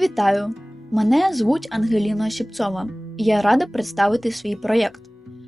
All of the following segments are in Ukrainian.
Вітаю! Мене звуть Ангеліна Осіпцова, і я рада представити свій проєкт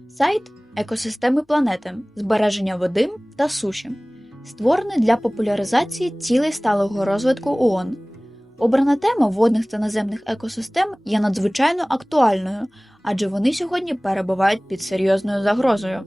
сайт екосистеми планети, збереження води та суші, створений для популяризації цілей сталого розвитку ООН. Обрана тема водних та наземних екосистем є надзвичайно актуальною, адже вони сьогодні перебувають під серйозною загрозою.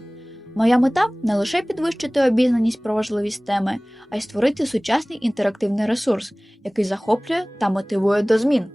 Моя мета не лише підвищити обізнаність про важливість теми, а й створити сучасний інтерактивний ресурс, який захоплює та мотивує до змін.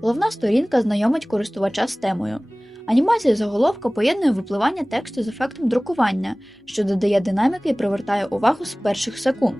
Головна сторінка знайомить користувача з темою. Анімація заголовка поєднує випливання тексту з ефектом друкування, що додає динаміки і привертає увагу з перших секунд.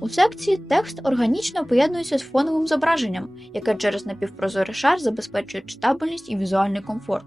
У секції текст органічно поєднується з фоновим зображенням, яке через напівпрозорий шар забезпечує читабельність і візуальний комфорт.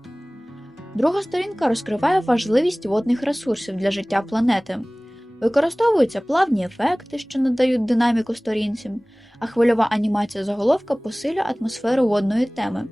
Друга сторінка розкриває важливість водних ресурсів для життя планети. Використовуються плавні ефекти, що надають динаміку сторінці, а хвильова анімація заголовка посилює атмосферу водної теми.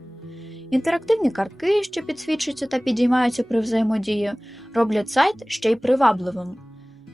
Інтерактивні картки, що підсвічуються та підіймаються при взаємодії, роблять сайт ще й привабливим.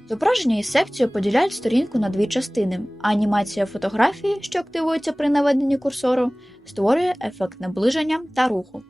Зображення із секцією поділяють сторінку на дві частини, а анімація фотографії, що активується при наведенні курсору, створює ефект наближення та руху.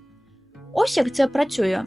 Ось як це працює.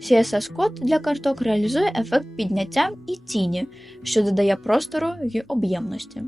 CSS-код для карток реалізує ефект підняття і тіні, що додає простору й об'ємності.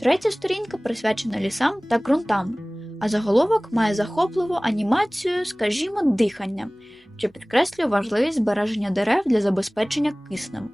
Третя сторінка присвячена лісам та ґрунтам, а заголовок має захопливу анімацію, скажімо, дихання, що підкреслює важливість збереження дерев для забезпечення киснем.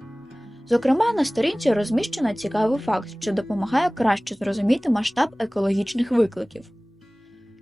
Зокрема, на сторінці розміщено цікавий факт, що допомагає краще зрозуміти масштаб екологічних викликів.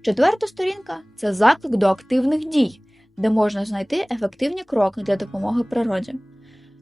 Четверта сторінка це заклик до активних дій, де можна знайти ефективні кроки для допомоги природі.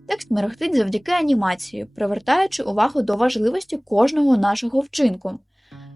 Текст мерехтить завдяки анімації, привертаючи увагу до важливості кожного нашого вчинку.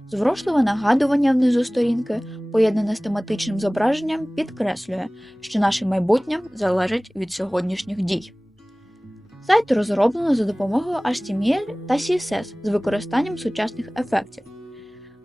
Зворушливе нагадування внизу сторінки, поєднане з тематичним зображенням, підкреслює, що наше майбутнє залежить від сьогоднішніх дій. Сайт розроблено за допомогою HTML та CSS з використанням сучасних ефектів.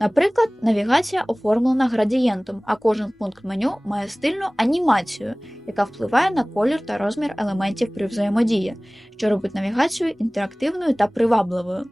Наприклад, навігація оформлена градієнтом, а кожен пункт меню має стильну анімацію, яка впливає на колір та розмір елементів при взаємодії, що робить навігацію інтерактивною та привабливою.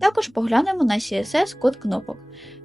Також поглянемо на CSS код кнопок,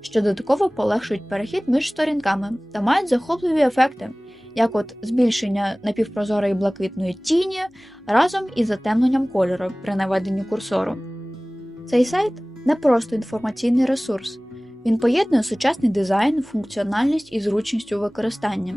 що додатково полегшують перехід між сторінками та мають захопливі ефекти, як от збільшення напівпрозорої блакитної тіні разом із затемненням кольору при наведенні курсору. Цей сайт не просто інформаційний ресурс. Він поєднує сучасний дизайн, функціональність і зручність у використанні.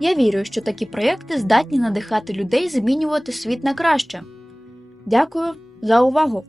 Я вірю, що такі проєкти здатні надихати людей змінювати світ на краще. Дякую за увагу!